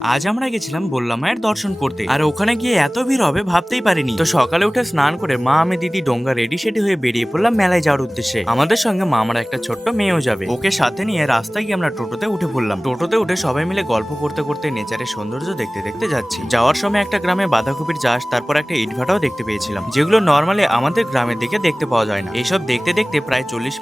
আজ আমরা গেছিলাম বললাম মায়ের দর্শন করতে। আর ওখানে গিয়ে এত ভিড় হবে ভাবতেই পারিনি। তো সকালে উঠে স্নান করে মা, আমি, দিদি, ডোঙ্গা রেডি সেডি হয়ে বেরিয়ে পড়লাম মেলায় যাওয়ার উদ্দেশ্যে। আমাদের সঙ্গে মামার একটা ছোট্ট মেয়েও যাবে। ওকে সাথে নিয়ে রাস্তায় গিয়ে আমরা টোটোতে উঠে পড়লাম। টোটোতে উঠে সবাই মিলে গল্প করতে করতে নেচারের সৌন্দর্য দেখতে দেখতে যাচ্ছি। যাওয়ার সময় একটা গ্রামে বাঁধাকপির চাষ, তারপর একটা ইটভাটাও দেখতে পেয়েছিলাম। যেগুলো নর্মালি আমাদের গ্রামের দিকে দেখতে পাওয়া যায় না। এইসব দেখতে দেখতে প্রায় চল্লিশ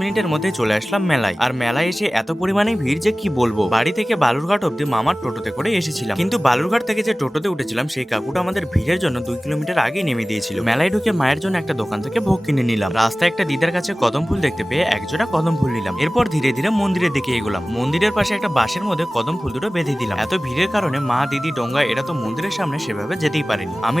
মিনিটের মধ্যে চলে আসলাম মেলায়। আর মেলায় এসে এত পরিমাণে ভিড় যে কি বলব? বাড়ি থেকে বালুরঘাট অব্দি মামার টোটোতে করে এসেছিলাম কিন্তু বালুরঘাট থেকে যে টোটোতে উঠেছিলাম, সেই কাকুটা আমাদের ভিড়ের জন্য দুই কিলোমিটার আগে নেমে দিয়েছিল। মেলায় ঢুকে মায়ের জন্য একটা দোকান থেকে ভোগ কিনে নিলাম। রাস্তায় একটা দিদার কাছে কদম ফুল দেখতে পেয়ে একজোড়া কদম ফুল নিলাম। এরপর ধীরে ধীরে মন্দিরের দিকে এগোলাম। মন্দিরের পাশে একটা বাঁশের মধ্যে কদম ফুল দুটো বেঁধে দিলাম। এত ভিড়ের কারণে মা, দিদি, ডোঙ্গা এরা তো মন্দিরের সামনে সেভাবে যেতেই পারেনি। আমি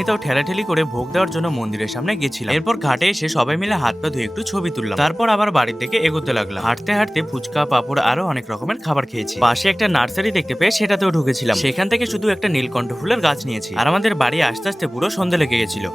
তাও ঠেলাঠেলি করে ভোগ দেওয়ার জন্য মন্দিরের সামনে গেছিলাম। এরপর ঘাটে এসে সবাই মিলে হাত পা ধুয়ে একটু ছবি তুললাম। তারপর আবার বাড়ির দিকে এগোতে লাগলাম। হাঁটতে হাঁটতে ফুচকা, পাপড়, আরও অনেক রকমের খাবার খেয়েছি। পাশে একটা নার্সারি দেখতে পেয়ে সেটাতেও ঢুকেছিলাম। সেখান থেকে শুধু একটা নীলকণ্ঠ ফুলের গাছ নিয়েছি। আর আমাদের বাড়ি আস্তে আস্তে পুরো সন্ধে লেগে গেছিল।